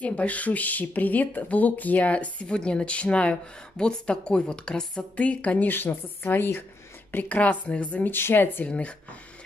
Всем большущий привет! Влог я сегодня начинаю вот с такой вот красоты, конечно, со своих прекрасных, замечательных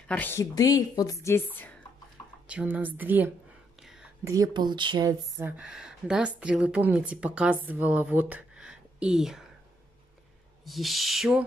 орхидей. Вот здесь, у нас две, две получается, да, стрелы, помните, показывала вот и еще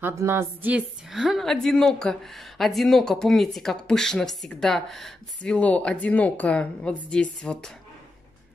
одна здесь, одиноко, одиноко, помните, как пышно всегда цвело, одиноко. Вот здесь вот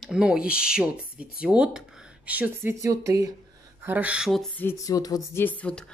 но еще цветет, еще цветет и хорошо цветет. Вот здесь вот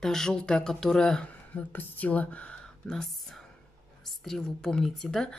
та желтая, которая выпустила нас стрелу, помните, да,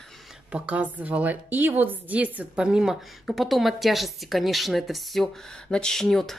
показывала. И вот здесь вот помимо, ну потом от тяжести, конечно, это все начнет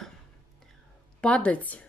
падать.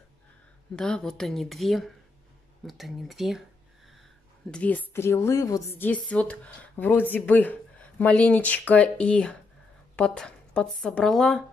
Да, вот они две, вот они две, две стрелы. Вот здесь вот вроде бы маленечко и под, подсобрала,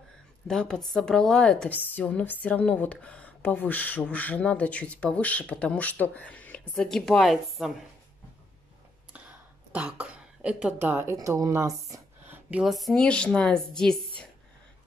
да, подсобрала это все, но все равно вот повыше уже надо чуть повыше, потому что загибается. Так, это да, это у нас белоснежная, здесь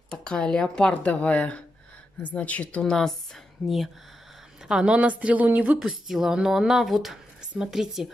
такая леопардовая, значит, у нас не... А, но она стрелу не выпустила, но она вот, смотрите,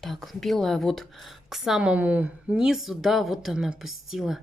так, белая вот к самому низу, да, вот она пустила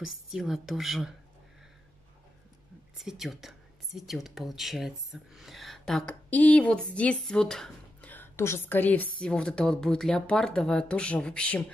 пустила тоже. Цветет. Цветет, получается. Так, и вот здесь вот тоже, скорее всего, вот это вот будет леопардовая. Тоже, в общем,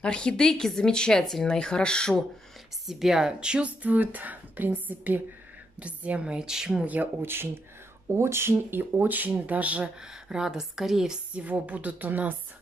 орхидейки замечательно и хорошо себя чувствуют. В принципе, друзья мои, чему я очень, очень и очень даже рада. Скорее всего, будут у нас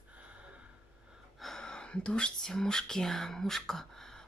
дождь, мушки, мушка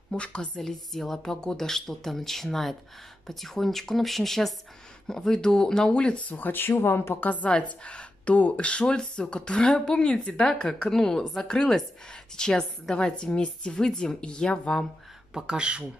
мушка залетела, погода что-то начинает потихонечку. Ну, в общем, сейчас выйду на улицу, хочу вам показать ту Шольцу, которая, помните, да, как, ну, закрылась. Сейчас давайте вместе выйдем, и я вам покажу.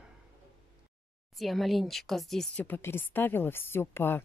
Я маленечко здесь все попереставила, все по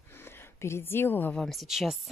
переделала вам сейчас.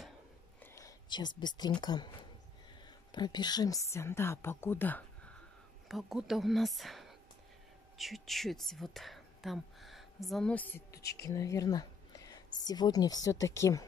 Сейчас быстренько пробежимся. Да, погода, погода у нас чуть-чуть вот там заносит тучки. Наверное, сегодня все-таки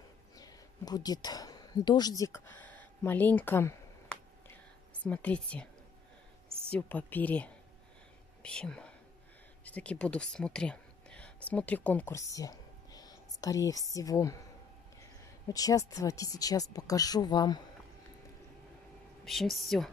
будет дождик. Маленько. Смотрите, все по пере. В общем, все-таки буду в смотре, в смотре конкурсе. Скорее всего, участвовать. И сейчас покажу вам. В общем, все.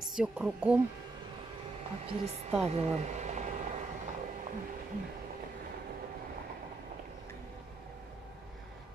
Все кругом переставила.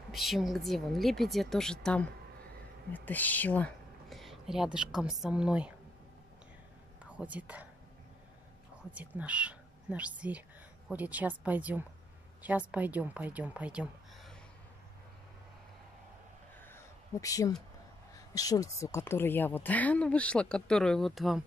В общем, где вон лебедя тоже там вытащила рядышком со мной. Ходит, ходит наш, наш зверь. Ходит, сейчас пойдем. Сейчас пойдем, пойдем, пойдем. В общем, Шульцу, который я вот вышла, которую вот вам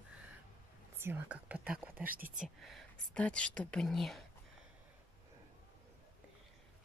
хотела как бы так, подождите, встать, чтобы не,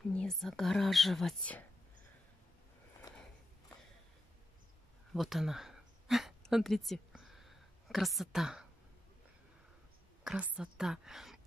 не загораживать. Вот она. Смотрите, красота. Красота.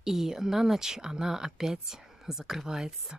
И на ночь она опять закрывается.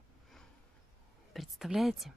Представляете?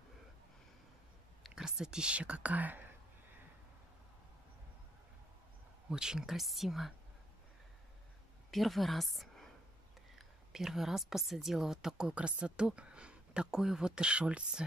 Красотища какая. Очень красиво. Первый раз. Первый раз посадила вот такую красоту, такую вот и шольцу.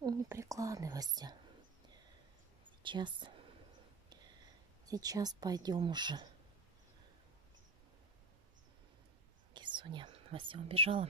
Не прикладывайся. Сейчас, сейчас пойдем уже. Кисуня, Вася убежала.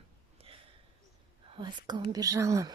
Васька убежала.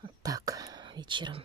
Вот так, вечером.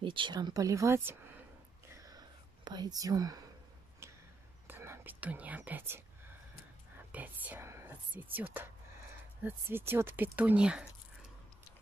Вечером поливать. Пойдем. Да на петуния опять. Опять зацветет. Зацветет петуния.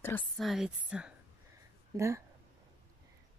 Красавица. Да?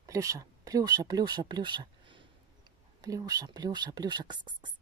Плюша, плюша, плюша, плюша. Плюша, плюша, плюша. Кс -кс -кс.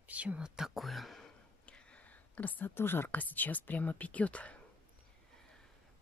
В общем, вот такую красоту жарко сейчас прямо пекет.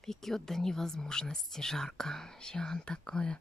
Пекет до невозможности жарко. Сейчас он такое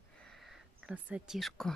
красотишку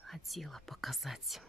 хотела показать.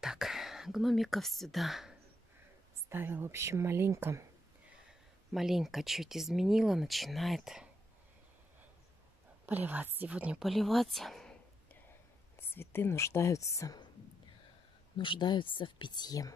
Так, гномиков сюда ставила, в общем, маленько. Маленько чуть изменила, начинает поливать. Сегодня поливать. Цветы нуждаются, нуждаются в питье.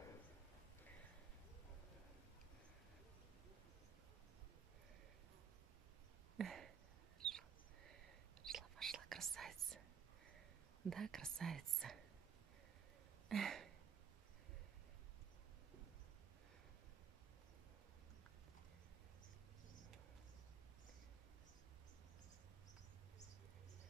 Да, красавица.